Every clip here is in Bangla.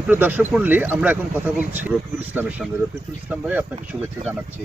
সুপ্রিয় দর্শক মন্ডলী আমরা এখন কথা বলছি রফিকুল ইসলামের সঙ্গে। রফিকুল ইসলাম ভাই আপনাকে শুভেচ্ছা জানাচ্ছি।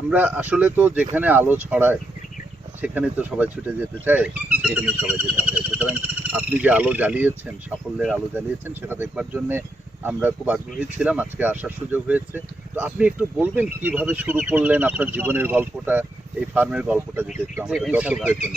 আমরা আসলে তো যেখানে আলো ছড়ায় সেখানে তো সবাই ছুটে যেতে চায় সেখানেই সবাই যেতে চায়। সুতরাং আপনি যে আলো জ্বালিয়েছেন সাফল্যের আলো জ্বালিয়েছেন সেটা দেখবার জন্য আমরা খুব আগ্রহী ছিলাম আজকে আসার সুযোগ হয়েছে। তো আপনি একটু বলবেন কীভাবে শুরু করলেন আপনার জীবনের গল্পটা এই ফার্মের গল্পটা যদি একটু আমাদের দর্শকদের জন্য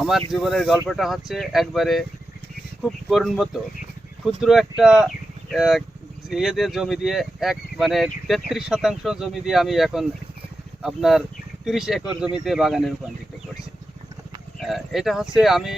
আমার জীবনের গল্পটা হচ্ছে একবারে খুব করুণ মতো ক্ষুদ্র একটা আহ, ইয়ে দিয়ে জমি দিয়ে এক মানে তেত্রিশ শতাংশ জমি দিয়ে আমি এখন আপনার তিরিশ একর জমিতে বাগানে রূপান্তরিত করছি। এটা হচ্ছে আমি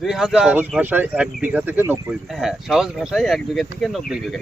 দুই হাজার সহজ ভাষায় এক বিঘা থেকে নব্বই হ্যাঁ সহজ ভাষায় এক বিঘা থেকে নব্বই বিঘা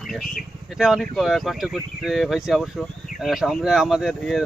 নিয়ে আসছি। এটা অনেক কষ্ট করতে হয়েছে অবশ্য। আমরা আমাদের ইয়ে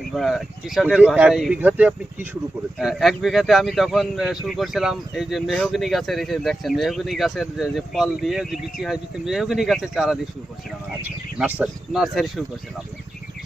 কৃষকের ভাষায় বিঘাতে আপনি কি শুরু করেছেন? আহ, এক বিঘাতে আমি তখন শুরু করছিলাম এই যে মেহগনি গাছের এই যে দেখছেন মেহগনি গাছের যে যে ফল দিয়ে যে বিচি হয় বিচি মেহগনি গাছের চারা দিয়ে শুরু করছিলাম। আচ্ছা নার্সারি। নার্সারি শুরু করছিলাম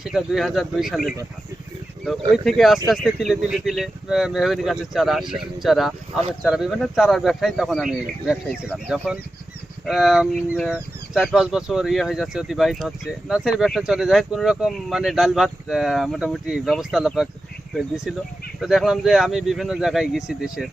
সেটা দুই হাজার দুই সালের কথা। তো ওই থেকে আস্তে আস্তে তিলে তিলে তিলে মেহগনি গাছের চারা সেগুন চারা আমের চারা বিভিন্ন চারার ব্যবসায়ী তখন আমি ব্যবসায়ী ছিলাম। যখন চার পাঁচ বছর ইয়ে হয়ে যাচ্ছে অতিবাহিত হচ্ছে। নার্সারি ব্যবসা চলে যায় কোনো রকম মানে ডাল ভাত মোটামুটি ব্যবস্থা লাপাক করে দিছিল। তো দেখলাম যে আমি বিভিন্ন জায়গায় গেছি দেশের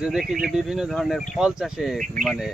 যে দেখি যে বিভিন্ন ধরনের ফল চাষে মানে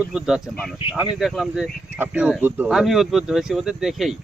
উদ্বুদ্ধ হচ্ছে মানুষ। আমি দেখলাম যে আপনি উদ্বুদ্ধ আমি উদ্বুদ্ধ হয়েছি ওদের দেখেই।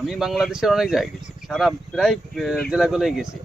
আমি বাংলাদেশের অনেক জায়গায় গেছি। সারা প্রায় জেলাগুলোই গেছি।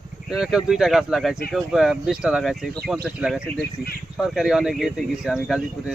কেউ দুইটা গাছ লাগাইছে, কেউ বিশটা লাগাইছে, কেউ পঞ্চাশটা লাগাইছে, দেখছি। সরকারি অনেক ইয়েতে গেছি, আমি গাজীপুরে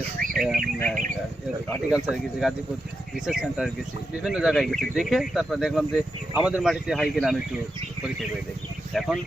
হর্টিকালচারে গেছি, গাজীপুর রিসার্চ সেন্টারে গেছি, বিভিন্ন জায়গায় গেছি। দেখে তারপর দেখলাম যে আমাদের মাটিতে হাই কিনা আমি একটু পরীক্ষা করে দেখি। এখন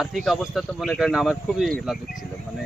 আর্থিক অবস্থা তো মনে করেন আমার খুবই লাজুক ছিল মানে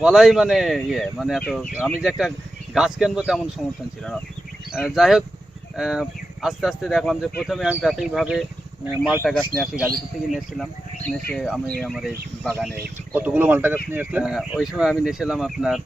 বলাই মানে ইয়ে মানে এত, আমি যে একটা গাছ কিনবো তেমন সমর্থন ছিল না। যাই হোক আস্তে আস্তে দেখলাম যে প্রথমে আমি প্রাথমিকভাবে মালটা গাছ নিয়ে আসি গাজীপুর থেকে নিয়ে এসেছিলাম। নিয়ে আমি আমার এই বাগানে কতগুলো মালটা গাছ নিয়ে আসলেন? আহ, ওই সময় আমি নিয়েছিলাম আপনার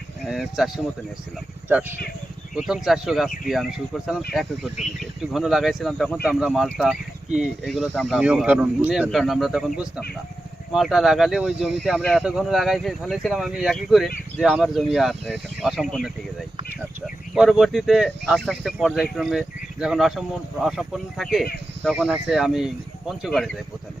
চারশো মতো নিয়ে এসেছিলাম। চারশো। প্রথম চারশো গাছ দিয়ে আমি শুরু করছিলাম এক একর জমিতে। একটু ঘন লাগাইছিলাম তখন তো আমরা মালটা কি এগুলো তো আমরা নিয়ম কানুন আমরা তখন বুঝতাম না। মালটা লাগালে ওই জমিতে আমরা এত ঘন লাগাই ফেলেছিলাম আমি একই করে যে আমার জমি আর অসম্পূর্ণ থেকে যায়। আচ্ছা। পরবর্তীতে আস্তে আস্তে পর্যায়ক্রমে যখন অসম্পূর্ণ অসম্পূর্ণ থাকে তখন আছে আমি পঞ্চগড়ে যাই প্রথমে।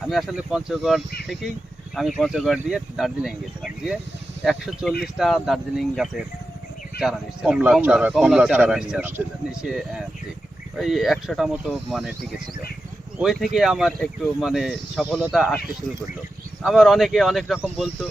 আমি আসলে পঞ্চগড় থেকেই আমি পঞ্চগড় দিয়ে দার্জিলিং গেছিলাম দিয়ে একশো চল্লিশটা দার্জিলিং গাছের চারা। নিয়ে হ্যাঁ। ওই একশোটা মতো মানে টিকেছিল ওই থেকে আমার একটু মানে সফলতা আসতে শুরু করল। আবার অনেকে অনেক রকম বলতো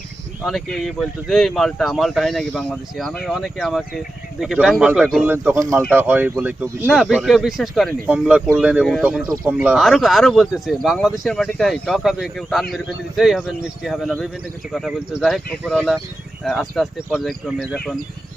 অনেকে ইয়ে বলতো যে এই মালটা মালটা হয় নাকি বাংলাদেশে? আমি অনেকে আমাকে দেখে মালটা করলেন তখন মালটা হয় বলে কেউ না বিশ্বাস কেউ বিশ্বাস করেনি। কমলা করলেন এবং হ্যাঁ, তখন তো কমলা আরও আরও বলতেছে বাংলাদেশের মাটিতে টক হবে কেউ টান মেরে ফেলে দিতেই হবে মিষ্টি হবে না বিভিন্ন কিছু কথা যাই হোক উপরওয়ালা আস্তে আস্তে পর্যায়ক্রমে যখন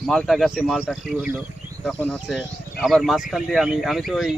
মালটা গাছে মালটা শুরু হলো তখন হচ্ছে আবার মাঝখান দিয়ে আমি আমি তো ওই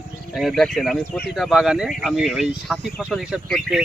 দেখছেন আমি প্রতিটা বাগানে আমি ওই সাথী ফসল হিসাব করতে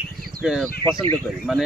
পছন্দ করি। মানে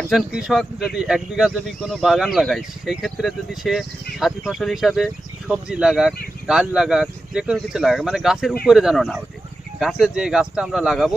একজন কৃষক যদি এক বিঘা জমি কোনো বাগান লাগায় সেই ক্ষেত্রে যদি সে সাথী ফসল হিসাবে সবজি লাগাক ডাল লাগাক যে কোনো কিছু লাগাক মানে গাছের উপরে যেন না ওঠে। গাছের যে গাছটা আমরা লাগাবো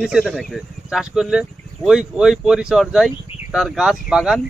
নিচেতে থাকবে। চাষ করলে ওই ওই পরিচর্যায় তার গাছ বাগান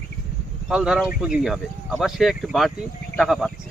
ফল ধরা উপযোগী হবে। আবার সে একটু বাড়তি টাকা পাচ্ছে।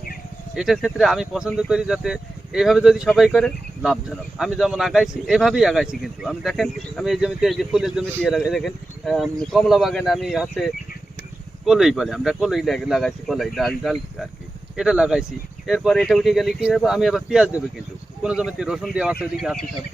এটার ক্ষেত্রে আমি পছন্দ করি যাতে এইভাবে যদি সবাই করে, লাভজনক। আমি যেমন আগাইছি, এভাবেই আগাইছি কিন্তু। আমি দেখেন, আমি এই জমিতে যে ফুলের জমিতে দেখেন কমলা বাগানে আমি হচ্ছে কলই বলে। আমরা কলই লাগাইছি, কলাই, ডাল ডাল আর কি। এটা লাগাইছি। এরপরে এটা উঠে গেলে কী দেবো আমি আবার পেঁয়াজ দেবো কিন্তু। কোনো জমিতে রসুন দেওয়া আছে, ওদিকে আছে সব।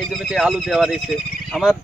এই জমিতে আলু দেওয়া রয়েছে। আমার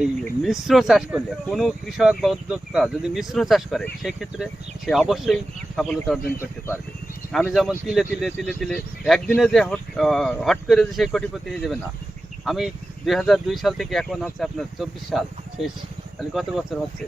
এই মিশ্র চাষ করলে, কোনো কৃষক বা উদ্যোক্তা যদি মিশ্র চাষ করে, সেক্ষেত্রে সে অবশ্যই সফলতা অর্জন করতে পারবে। আমি যেমন তিলে তিলে তিলে তিলে একদিনে যে হট হট করে যে সেই কোটিপতি হয়ে যাবে না। আমি দুই হাজার দুই সাল থেকে এখন হচ্ছে আপনার চব্বিশ সাল শেষ। তাহলে কত বছর হচ্ছে?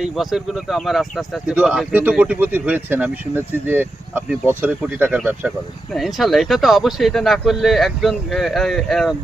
এই বছরগুলো তো আমার আস্তে আস্তে আস্তে আপনি তো কোটিপতি হয়েছেন আমি শুনেছি যে আপনি বছরে কোটি টাকার ব্যবসা করেন। না ইনশাল্লাহ এটা তো অবশ্যই এটা না করলে একজন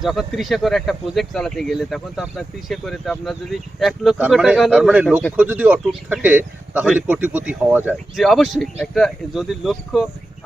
যখন ত্রিশে করে একটা প্রজেক্ট চালাতে গেলে তখন তো আপনার ত্রিশে করে তো আপনার যদি এক লক্ষ মানে টাকা তার মানে লক্ষ্য যদি অটুট থাকে তাহলে কোটিপতি হওয়া যায়। যে অবশ্যই একটা যদি লক্ষ্য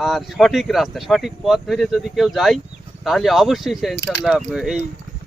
আর সঠিক রাস্তা সঠিক পথ ধরে যদি কেউ যায় তাহলে অবশ্যই সে ইনশাল্লাহ এই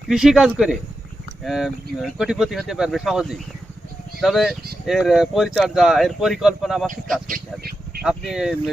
কৃষি কাজ করে কোটিপতি হতে পারবে সহজেই। তবে এর পরিচর্যা এর পরিকল্পনা মাফিক কাজ করতে হবে? আপনি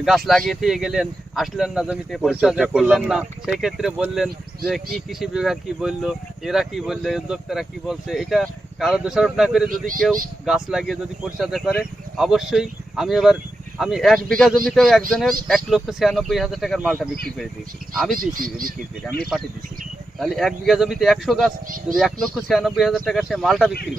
গাছ লাগিয়ে দিয়ে গেলেন আসলেন না জমিতে পরিচর্যা করলেন না। সেই ক্ষেত্রে বললেন যে কি কৃষি বিভাগ কি বলল এরা কি বলল উদ্যোক্তারা কি বলছে এটা কারও দোষারোপ না করে যদি কেউ গাছ লাগিয়ে যদি পরিচর্যা করে অবশ্যই আমি এবার আমি এক বিঘা জমিতেও একজনের এক লক্ষ ছিয়ানব্বই হাজার টাকার মালটা বিক্রি করে দিয়েছি। আমি দিয়েছি, বিক্রি করে, আমি পাঠিয়ে দিয়েছি। তাহলে এক বিঘা জমিতে একশো গাছ, যদি এক লক্ষ ছিয়ানব্বই হাজার টাকার সে মালটা বিক্রি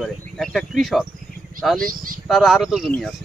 করে, একটা কৃষক, তাহলে তার আরও তো জমি আছে।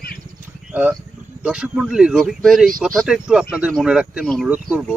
দর্শক মন্ডলী রফিক ভাইয়ের এই কথাটা একটু আপনাদের মনে রাখতে আমি অনুরোধ করব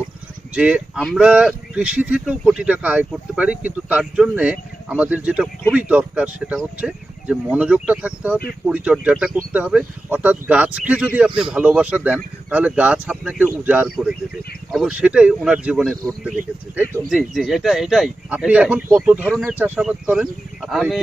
যে আমরা কৃষি থেকেও কোটি টাকা আয় করতে পারি, কিন্তু তার জন্যে আমাদের যেটা খুবই দরকার সেটা হচ্ছে যে মনোযোগটা থাকতে হবে পরিচর্যাটা করতে হবে। অর্থাৎ গাছকে যদি আপনি ভালোবাসা দেন তাহলে গাছ আপনাকে উজাড় করে দেবে এবং সেটাই ওনার জীবনে ঘটতে দেখেছে তাই তো? জি জি এটা এটাই আপনি এখন কত ধরনের চাষাবাদ করেন? আমি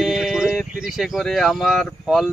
তিরিশে করে? আমার ফল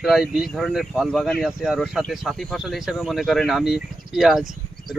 প্রায় বিশ ধরনের ফল বাগানই আছে আর ওর সাথে সাথী ফসল হিসেবে মনে করেন আমি পেঁয়াজ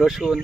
রসুন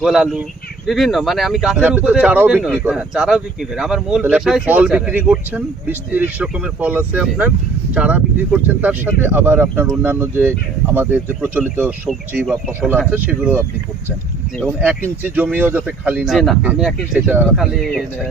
গোলালু বিভিন্ন মানে আমি গাছের উপরে চারাও বিক্রি করেন? হ্যাঁ, চারাও বিক্রি করি। আমার মূল পেশাই ফল বিক্রি করছেন বিশ তিরিশ রকমের ফল আছে আপনার চারা বিক্রি করছেন তার সাথে আবার আপনার অন্যান্য যে আমাদের যে প্রচলিত সবজি বা ফসল হ্যাঁ। আছে সেগুলো আপনি করছেন। এবং এক ইঞ্চি জমিও যাতে খালি না না আমি সেটা সেটা খালি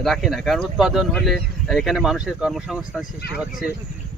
রাখি না কারণ উৎপাদন হলে এখানে মানুষের কর্মসংস্থান সৃষ্টি হচ্ছে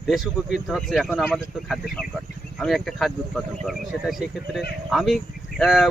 দেশ উপকৃত হচ্ছে এখন আমাদের তো খাদ্য সংকট। আমি একটা খাদ্য উৎপাদন করব সেটা সেক্ষেত্রে আমি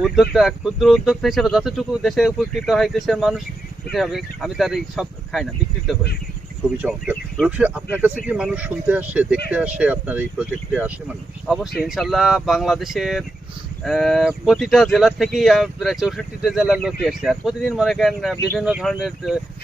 উদ্যোক্তা ক্ষুদ্র উদ্যোক্তা হিসেবে যতটুকু দেশে উপকৃত হয় দেশের মানুষ সেটা হবে আমি তার এই সব খাই না বিকৃত করি। খুবই চমৎকার। রূপসী আপনার কাছে কি মানুষ শুনতে আসে দেখতে আসে আপনার এই প্রজেক্টে আসে মানুষ? অবশ্যই ইনশাল্লাহ বাংলাদেশের প্রতিটা জেলার থেকেই প্রায় চৌষট্টিটা জেলার লোকই আসছে আর প্রতিদিন মনে করেন বিভিন্ন ধরনের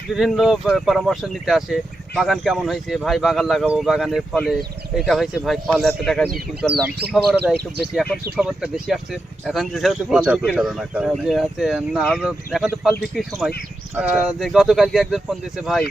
বিভিন্ন পরামর্শ নিতে আসে। বাগান কেমন হয়েছে? ভাই বাগান লাগাবো বাগানের ফলে। এটা হয়েছে ভাই ফল এত টাকায় বিক্রি করলাম। সুখবরও দেয় খুব বেশি। এখন সুখবরটা বেশি আসছে। এখন যেহেতু ফল বিক্রি যে আছে না এখন তো ফল বিক্রির সময়। আচ্ছা। যে গতকালকে একজন ফোন দিয়েছে ভাই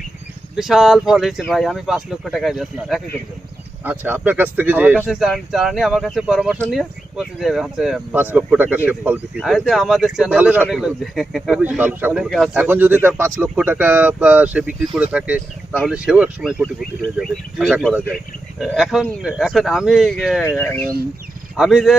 বিশাল ফল হয়েছে ভাই আমি পাঁচ লক্ষ টাকায় বেচলাম। একই করে আচ্ছা আপনার কাছ থেকে যে আমার কাছে চারা- নিয়ে আমার কাছে পরামর্শ নিয়ে পাঁচ লক্ষ টাকা সে জি, জি। ফল বিক্রি আমাদের চ্যানেলের অনেক। এখন যদি তার পাঁচ লক্ষ টাকা সে বিক্রি করে থাকে তাহলে সেও এক সময় কোটিপতি হয়ে যাবে আশা করা যায়। এখন এখন আমি আমি যে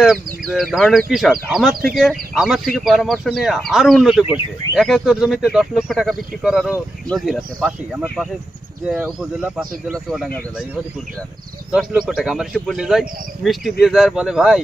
ধরনের কৃষক আমার থেকে আমার থেকে পরামর্শ নিয়ে আরও উন্নত করছে। এক একর জমিতে দশ লক্ষ টাকা বিক্রি করারও নজির আছে পাশেই। আমার পাশে যে উপজেলা পাশের জেলা চুয়াডাঙ্গা জেলা এই হরিপুর গ্রামে। দশ লক্ষ টাকা। আমার হিসেব বলে যায় মিষ্টি দিয়ে যায় বলে ভাই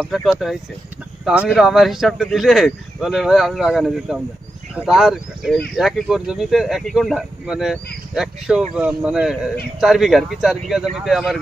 আপনার কথা হয়েছে। তা আমি আমার হিসাবটা দিলে বলে, ভাই, আমি বাগানে যেতাম না। তার এক একর জমিতে, এক একর না মানে একশো মানে চার বিঘা কি, চার বিঘা জমিতে আমার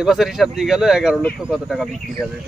এবছর হিসাব দিয়ে গেল এগারো লক্ষ কত টাকা বিক্রি গেছে।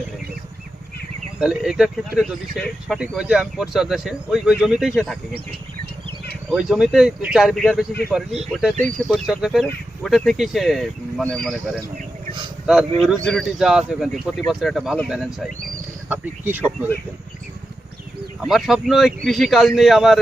তাহলে এটার ক্ষেত্রে যদি সে সঠিক ওই যে আমি পরিচর্যা সে, ওই ওই জমিতেই সে থাকে কিন্তু। ওই জমিতে চার বিঘার বেশি সে করেনি, ওটাতেই সে পরিচর্যা করে, ওটা থেকেই সে মানে মনে করেন তার রুজি রুটি যা আছে ওখান থেকে প্রতি বছর একটা ভালো ব্যালেন্স হয়। আপনি কি স্বপ্ন দেখেন? আমার স্বপ্ন এই কৃষি কাজ নিয়ে আমার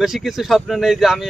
বেশি কিছু স্বপ্ন নেই যে আমি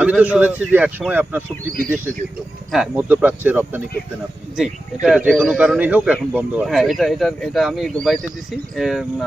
আমি তো শুনেছি যে একসময় আপনার সবজি বিদেশে যেত। হ্যাঁ। মধ্যপ্রাচ্যে রপ্তানি করতেন আপনি। জি এটা যে কোনো কারণেই হোক এখন বন্ধ আছে। হ্যাঁ এটা এটা এটা আমি দুবাইতে দিছি।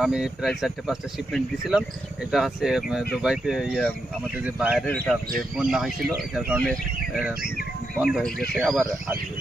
আমি প্রায় চারটে পাঁচটা শিপমেন্ট দিছিলাম। এটা হচ্ছে দুবাইতে ইয়ে, আমাদের যে বাইরের এটা যে বন্যা হয়েছিল যার কারণে বন্ধ হয়ে গেছে আবার আসবে।